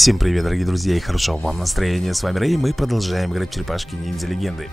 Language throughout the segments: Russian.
Всем привет, дорогие друзья, и хорошо вам настроения. С вами Рэй, мы продолжаем играть в черепашки ниндзя легенды.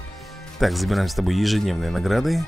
Так, забираем с тобой ежедневные награды.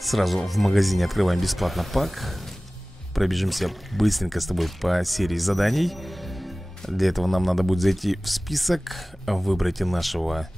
Сразу в магазине открываем бесплатно пак. Пробежимся быстренько с тобой по серии заданий. Для этого нам надо будет зайти в список, выбрать нашего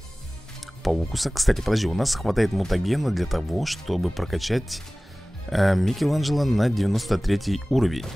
паукуса. Кстати, подожди, у нас хватает мутагена для того, чтобы прокачать э, Микеланджело на 93 уровень.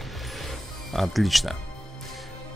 Отлично.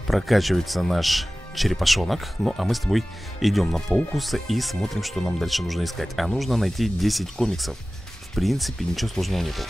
Прокачивается наш черепашонок. Ну, а мы с тобой идем на Паукуса и смотрим, что нам дальше нужно искать. А нужно найти 10 комиксов. В принципе, ничего сложного нету.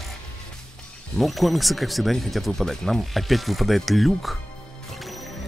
Но комиксы, как всегда, не хотят выпадать. Нам опять выпадает люк.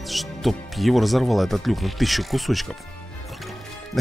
Чтоб его разорвало этот люк на тысячу кусочков.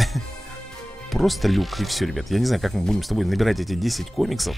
Просто люк и все, ребят. Я не знаю, как мы будем с тобой набирать эти 10 комиксов.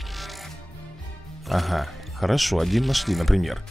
Ага, хорошо, один нашли, например.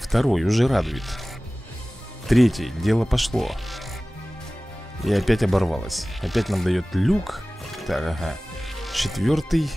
Второй уже радует Третий, дело пошло. И опять оборвалось. Опять нам дает люк. Так, ага. Четвертый.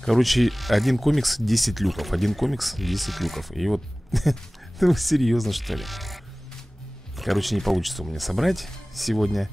Короче, один комикс 10 люков. Один комикс 10 люков. И вот, ну серьезно что ли? Короче, не получится у меня собрать сегодня.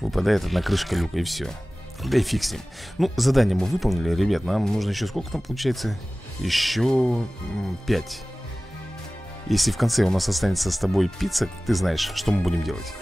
Выпадает одна крышка люка и все Да и фиг с ним. Ну, задание мы выполнили, ребят. Нам нужно еще сколько там получается? Еще 5 если в конце у нас останется с тобой пицца Ты знаешь, что мы будем делать.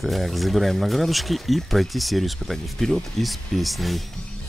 Так, забираем наградушки И пройти серию испытаний. Вперед и с песней.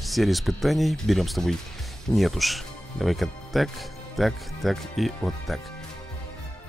Серию испытаний берем с тобой. Нет уж. Давай-ка так, так, так и вот так.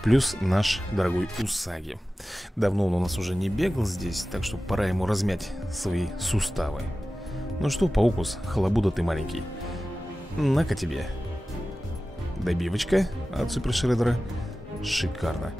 Плюс наш дорогой Усаги. Давно он у нас уже не бегал здесь Так что пора ему размять свои суставы. Ну что, Паукус, халабуда ты маленький. На-ка тебе Добивочка от Супер Шредера Шикарно.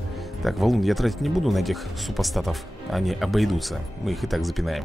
Так, валун я тратить не буду на этих супостатов. Они обойдутся, мы их и так запинаем.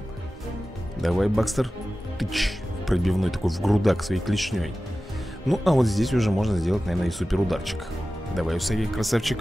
Давай, Бакстер Тыч, пробивной такой в грудак своей клешней Ну, а вот здесь уже можно сделать, наверное, и супер ударчик Давай, Усаги, красавчик.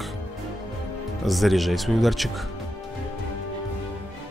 Заряжай свой ударчик.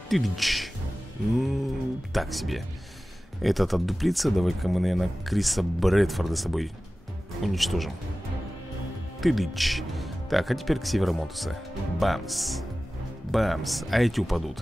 Тыч. Так себе. Этот отдуплится Давай-ка мы, наверное, Криса Брэдфорда с собой уничтожим Тыдыч. Так, а теперь к Северомонтуса Бамс. Бамс, а эти упадут.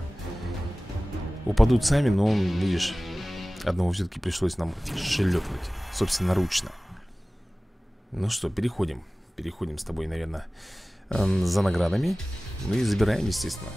Упадут сами, но, видишь Одного все-таки пришлось нам шлепнуть Собственноручно Ну что, переходим. Переходим с тобой, наверное За наградами. Ну и забираем, естественно.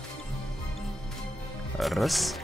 Раз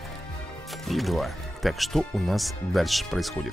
И два. Так, что у нас дальше происходит?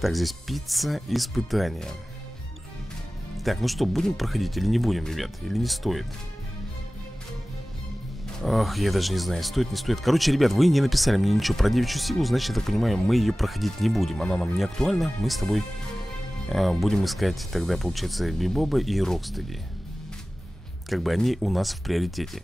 Так, здесь пицца, испытания Так, ну что, будем проходить или не будем, ребят? Или не стоит? Ох, я даже не знаю, стоит, не стоит Короче, ребят, вы не написали мне ничего про девичью силу Значит, я так понимаю, мы ее проходить не будем Она нам не актуальна Мы с тобой э, будем искать тогда, получается, Бибоба и Рокстеди Как бы они у нас в приоритете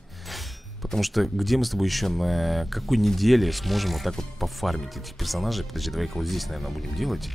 Потому что где мы с тобой еще на какой неделе сможем вот так вот пофармить этих персонажей? Подожди, давай-ка вот здесь, наверное, будем делать.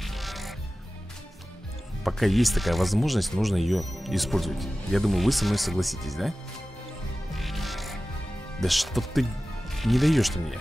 Пока есть такая возможность, нужно ее использовать. Я думаю, вы со мной согласитесь, да? Да что ты не даешь ты мне?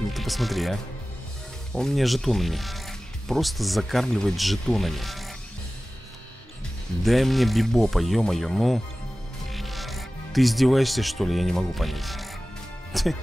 Ну ты посмотри, а. Он мне жетонами. Просто закармливает жетонами. Дай мне бибопа, ё-моё, ну... Ты издеваешься, что ли? Я не могу понять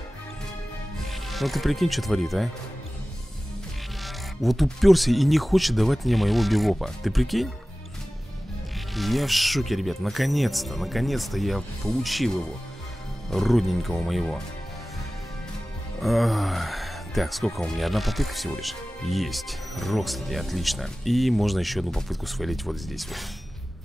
Ну ты прикинь, что творит, а? Вот уперся и не хочет давать мне моего бивопа. Ты прикинь? Я в шоке, ребят. Наконец-то, наконец-то я получил его. Родненького моего. Так, сколько у меня? Одна попытка всего лишь? Есть. Рокстеди, отлично. И можно еще одну попытку сфейлить вот здесь вот.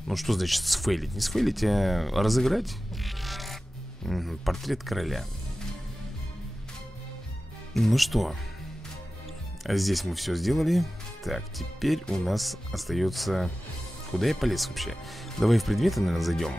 Ну что значит сфейлить? Не сфейлить, а разыграть? Угу, Портрет короля. Ну что Здесь мы все сделали. Так, теперь у нас остается Куда я полез вообще? Давай в предметы, наверное, зайдем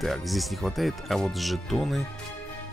Так, здесь не хватает А вот жетоны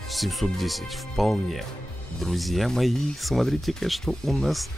710, вполне. Друзья мои, смотрите-ка, что у нас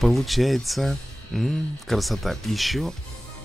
Получается. М -м, Красота. Еще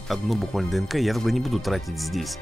одну буквально ДНК. Я тогда не буду тратить здесь.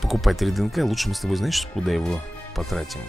Покупать 3 ДНК. Лучше мы с тобой, знаешь, куда его потратим?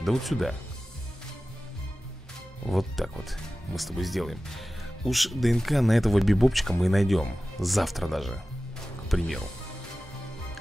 Да вот сюда Вот так вот Мы с тобой сделаем. Уж ДНК на этого бибопчика мы найдем Завтра даже примеру.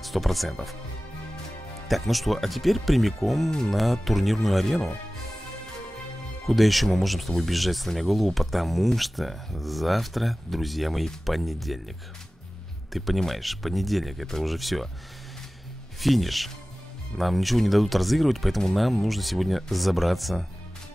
Сто процентов. Так, ну что, а теперь прямиком на турнирную арену. Куда еще мы можем с тобой бежать, сломя голову? Потому что завтра, друзья мои, понедельник. Ты понимаешь, понедельник это уже все Финиш. Нам ничего не дадут разыгрывать Поэтому нам нужно сегодня забраться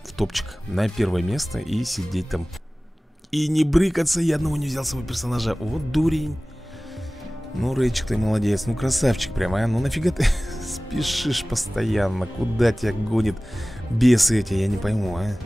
в топчик на первое место И сидеть там. И не брыкаться, я одного не взял своего персонажа. Вот дурень. Ну, Рэйчик, ты молодец, ну красавчик прямо, а? Ну нафига ты спешишь постоянно? Куда тебя гонит Бесы эти, я не пойму, а?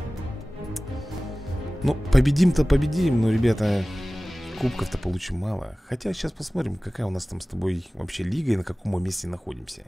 Ну, победим-то победим Но, ребята, кубков-то получим мало. Хотя сейчас посмотрим, какая у нас там с тобой вообще лига И на каком мы месте находимся.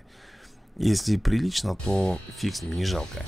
Если прилично, то фиг с ним, не жалко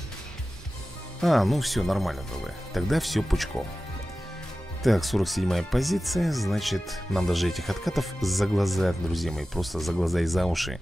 А, ну все, нормально ТВ Тогда все пучком. Так, 47 позиция. Значит, нам даже этих откатов за глаза, друзья мои Просто за глаза и за уши.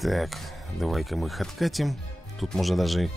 Так, давай-ка мы их откатим. Тут можно даже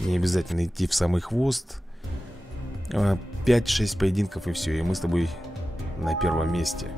не обязательно идти в самый хвост. 5-6 а, поединков и все И мы с тобой на первом месте.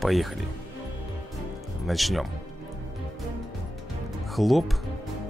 Поехали. Начнем Хлоп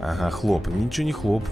Ага, хлоп, ничего не хлоп.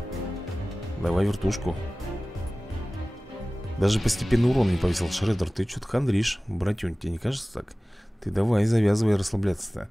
Давай вертушку. Даже постепенно урон не повесил. Шреддер, ты что-то хандришь Братюнь, тебе не кажется так? Ты давай, завязывай расслабляться-то.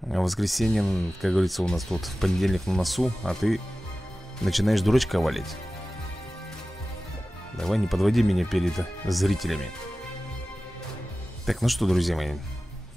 А воскресенье, как говорится, у нас тут в понедельник на носу А ты начинаешь дурачка валить. Давай не подводи меня перед зрителями. Так, ну что, друзья мои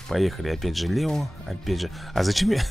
Поехали, опять же Лео Опять же, а зачем я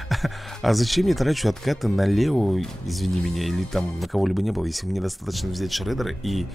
А зачем я трачу откаты на Лео Извини меня, или там на кого-либо не было Если мне достаточно взять Шреддера И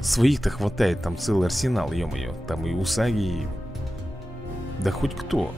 своих-то хватает, там целый арсенал, ё-моё Там и Усаги, и... Да хоть кто.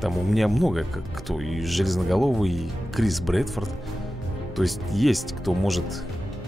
Там у меня много как кто И Железноголовый, и Крис Брэдфорд. То есть есть кто может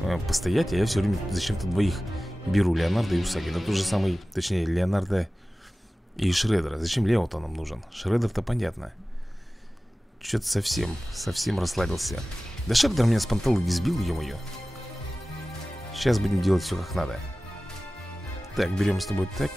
э, постоять А я все время зачем-то двоих беру Леонардо и Усаги. Да тот же самый, точнее, Леонардо и Шреддера Зачем Лео-то нам нужен? Шреддер-то понятно Что-то совсем, совсем расслабился. Да Шреддер меня с панталыги сбил, ё-моё. Сейчас будем делать все как надо. Так, берем с тобой так.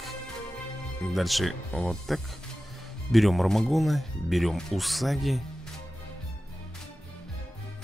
Дальше вот так. Берем Армагона, берем Усаги.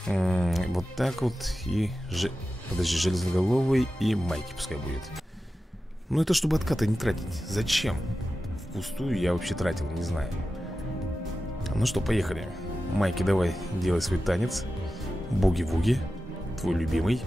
Вот так вот И, же... подожди, Железноголовый и Майки пускай будет. Ну это чтобы откаты не тратить. Зачем? Впустую я вообще тратил, не знаю. Ну что, поехали Майки, давай, делай свой танец Буги-вуги Твой любимый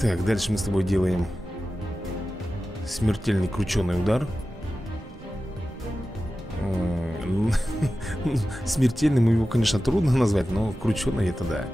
Так, дальше мы с тобой делаем Смертельный крученый удар Смертельным его, конечно, трудно назвать, но крученый это да.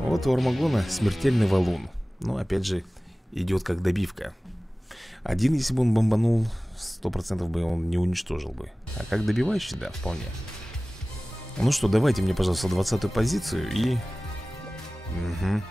Вот у Армагона смертельный валун. Но, опять же, идет как добивка. Один, если бы он бомбанул, сто процентов бы он не уничтожил бы. А как добивающий, да, вполне. Ну что, давайте мне, пожалуйста, двадцатую позицию и... Угу.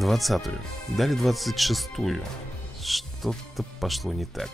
Двадцатую. Дали двадцать шестую. Что-то пошло не так.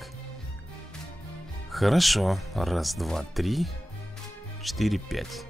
Хорошо. Раз, два, три, четыре, пять.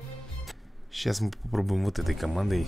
Сейчас мы попробуем вот этой командой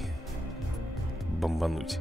бомбануть.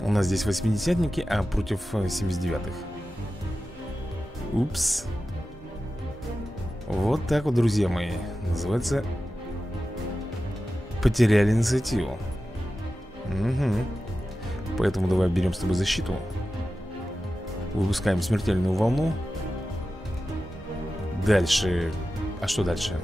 У нас здесь 80-ники, а против 79-х. Э, Упс. Вот так вот, друзья мои. Называется Потеряли инициативу. Угу. Поэтому давай берем с тобой защиту. Выпускаем смертельную волну. Дальше... А что дальше?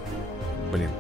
Блин.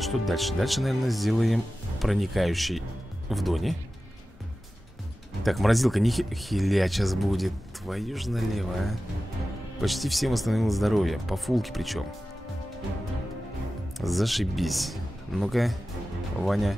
Что дальше? Дальше, наверное, сделаем проникающий в доне. Так, морозилка не хиля сейчас будет. Твою ж налево, а. Почти всем восстановил здоровье. По фулке причем. Зашибись. Ну-ка, Ваня.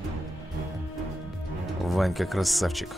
Ванька красавчик.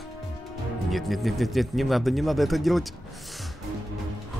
Нет, нет, нет, нет, нет, не надо, не надо это делать.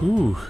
Фух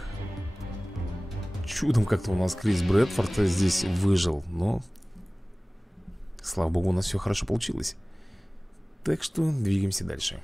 чудом как-то у нас Крис Брэдфорд здесь выжил Но, слава богу, у нас все хорошо получилось Так что двигаемся дальше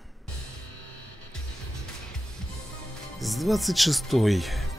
С 26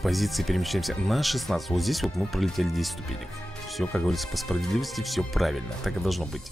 позиции перемещаемся на 16 Вот здесь вот мы пролетели 10 ступенек Все, как говорится, по справедливости, все правильно Так и должно быть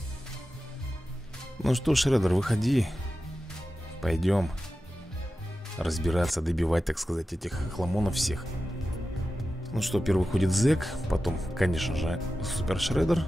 Ну что, Шреддер, выходи Пойдем разбираться, добивать, так сказать, этих хламонов всех. Ну что, первый ходит Зек, потом, конечно же, Супер Шредер.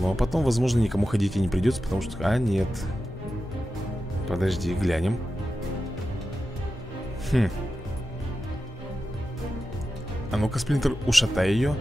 Но потом, возможно, никому ходить и не придется, потому что... А, нет. Подожди, глянем. Хм. А ну-ка, Сплинтер, ушатай ее.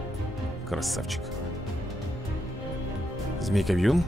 Красавчик. Змейка Вьюн.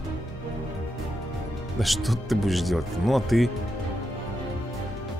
Да что ты будешь делать? Ну, а ты...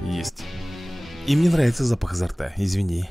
Есть. И мне нравится запах изо рта, извини.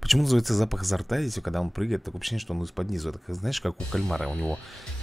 Почему называется запах изо рта, если когда он прыгает, такое ощущение, что он из-под низу Так, Знаешь, как у кальмара, у него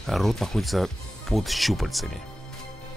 рот находится под щупальцами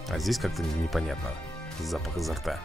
А здесь как-то непонятно Запах изо рта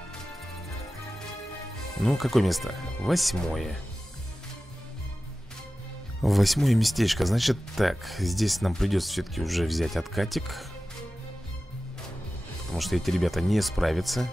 Ну, какое место? Восьмое. Восьмое местечко. Значит так, здесь нам придется все-таки уже взять откатик Потому что эти ребята не справятся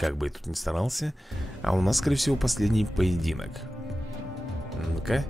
Как бы я тут ни старался. А у нас, скорее всего, последний поединок. Ну-ка.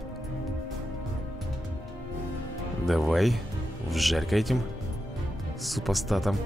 Давай Вжарь-ка этим Супостатом.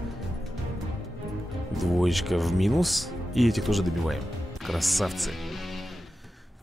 Двоечка в минус. И этих тоже добиваем Красавцы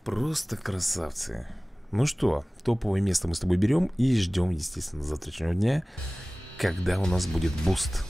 Просто красавцы ну что, топовое место мы с тобой берем и ждем, естественно, завтрашнего дня, когда у нас будет буст.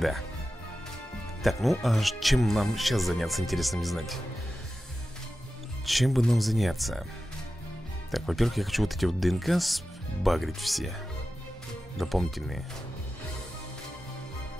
Да. Так, ну а чем нам сейчас заняться, интересно мне знать. Чем бы нам заняться? Так, во-первых, я хочу вот эти вот ДНК сбагрить все. Дополнительные.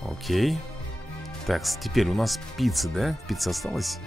Окей. Так, теперь у нас пицца, да? Пицца осталась?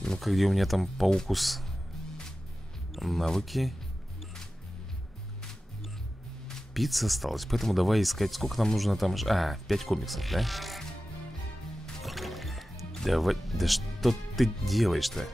Ну-ка, где у меня там паукус? Навыки. Пицца осталась, поэтому давай искать. Сколько нам нужно там? А, 5 комиксов, да? Давай, да что ты делаешь-то?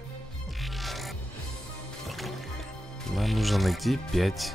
Нам нужно найти 5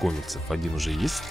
комиксов. Один уже есть.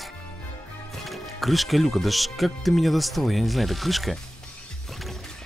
Крышка люка, да ж как ты меня достал? Я не знаю, это крышка?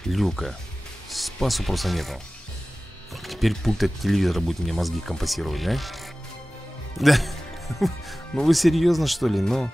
Люка. Спасу просто нету. Теперь пульт от телевизора будет мне мозги компасировать, да? Да. Ну вы серьезно, что ли? Ну.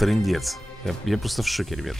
Трендец. Я, я просто в шоке, ребят.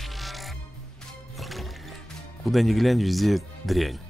Куда ни глянь, везде дрянь.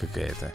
Какая-то.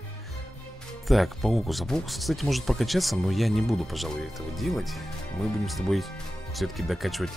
Так, паукус. А паукус, кстати, может прокачаться, но я не буду, пожалуй, этого делать. Мы будем с тобой все-таки докачивать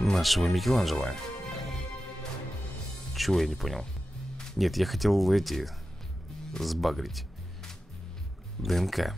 нашего Микеланджело. Чего я не понял? Нет, я хотел эти сбагрить. ДНК.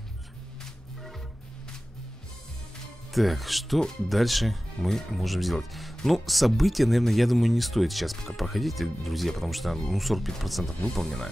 Так, что дальше мы можем сделать? Ну, события, наверное, я думаю, не стоит сейчас пока проходить, друзья, потому что, ну, 45% выполнено.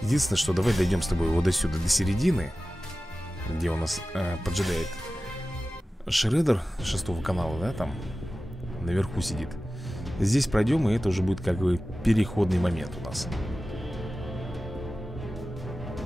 Единственное, что давай дойдем с тобой вот до сюда, до середины, где у нас э, поджидает Шредер шестого канала, да, там наверху сидит. Здесь пройдем, и это уже будет как бы переходный момент у нас.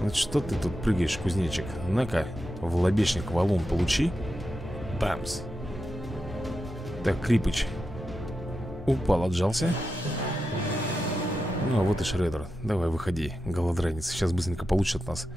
Ну что ты тут прыгаешь, кузнечик? На-ка, в лобешник валун получи. Бамс. Так, Крипыч Упал, отжался. Ну, а вот и Шредер Давай, выходи, голодранец. Сейчас быстренько получит нас.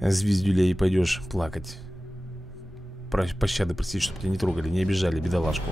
Звездюлей и пойдешь плакать Пощады просить, чтобы тебя не трогали, не обижали, бедолашку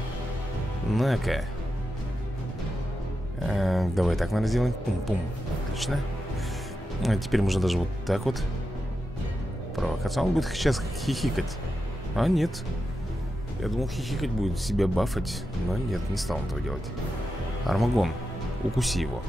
На-ка э, Давай так, наверное, сделаем. Пум-пум, отлично. А Теперь можно даже вот так вот. Провокация Он будет сейчас хихикать. А нет. Я думал хихикать будет, себя бафать Но нет, не стал он этого делать. Армагон, укуси его.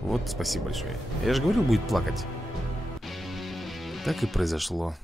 Вот, спасибо большое. Я же говорил, будет плакать. Так и произошло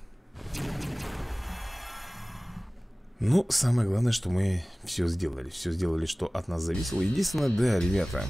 ну, самое главное, что мы все сделали. Все сделали, что от нас зависело. Единственное, да, ребята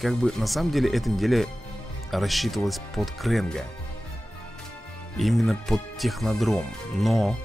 Как бы, на самом деле, эта неделя рассчитывалась под Кренга. Именно под технодром. Но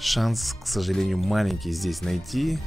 Шанс, к сожалению, маленький здесь найти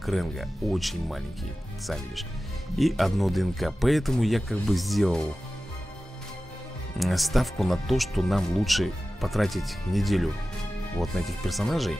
Кренга. Очень маленький, сам видишь. И одно ДНК. Поэтому я как бы сделал Ставку на то, что нам лучше потратить неделю вот на этих персонажей.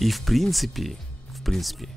И в принципе, в принципе,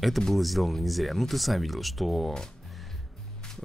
это было сделано не зря. Ну ты сам видел, что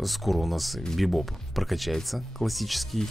Скоро у нас бибоп прокачается Классический.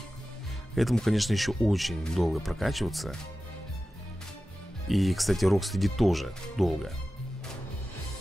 Этому, конечно, еще очень долго прокачиваться. И, кстати, Рокстеди тоже долго.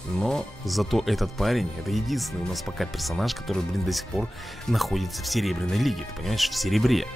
Но зато этот парень, это единственный у нас пока персонаж, который, блин, до сих пор находится в серебряной лиге. Ты понимаешь, в серебре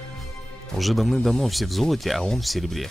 Уже давным-давно все в золоте, а он в серебре.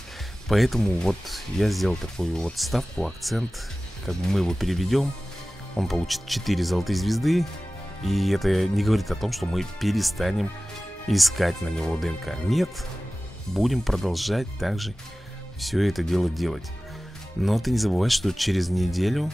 Поэтому вот я сделал такую вот ставку, акцент. Как бы мы его переведем. Он получит 4 золотые звезды. И это не говорит о том, что мы перестанем искать на него ДНК. Нет, будем продолжать также все это дело делать. Но ты не забывай, что через неделю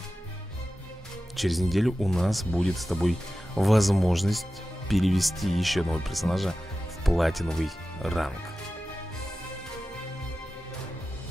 через неделю у нас будет с тобой возможность перевести еще одного персонажа в платиновый ранг.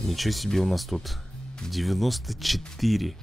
Ничего себе у нас тут 94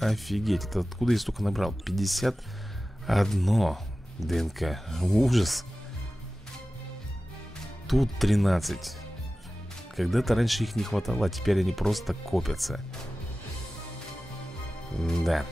Офигеть, это откуда я столько набрал? 51 ДНК. Ужас. Тут 13 Когда-то раньше их не хватало, а теперь они просто копятся. Да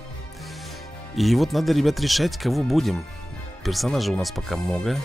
и вот надо, ребят, решать, кого будем. Персонажей у нас пока много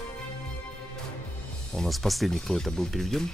У нас последний, кто это был переведен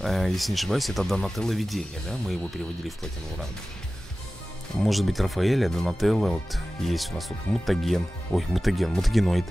а, Если не ошибаюсь, это Донателло Видение, да? Мы его переводили в платиновый ранг Может быть Рафаэля, Донателло Вот есть у нас тут Мутаген. Ой, Мутаген, Мутагеноид.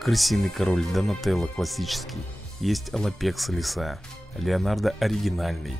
Крысиный король, Донателло классический. Есть Алапекс Лиса. Леонардо оригинальный.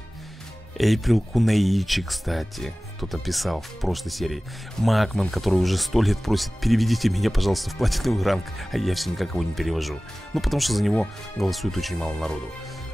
Эйприл Куноичи, кстати кто-то писал в прошлой серии. Макман, который уже сто лет просит Переведите меня, пожалуйста, в платиновый ранг А я все никак его не перевожу Ну, потому что за него голосует очень мало народу.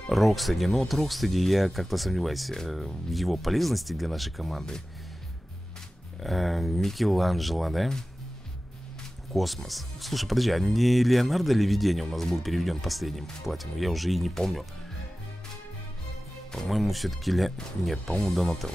Рокстеди, ну вот Рокстеди я как-то сомневаюсь э, В его полезности для нашей команды. Э, Микеланджело, да? Космос. Слушай, подожди, а не Леонардо ли видение у нас был переведен последним в платину? Я уже и не помню. По-моему, все-таки Ле... Нет, по-моему, Донателло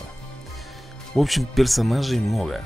в общем, персонажей много.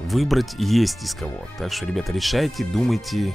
Выбрать есть из кого. Так что, ребята, решайте, думайте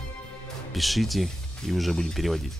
Пишите И уже будем переводить.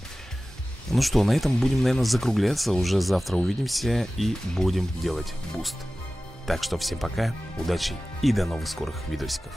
Ну что, на этом будем, наверное, закругляться. Уже завтра увидимся И будем делать буст. Так что всем пока, удачи и до новых скорых видосиков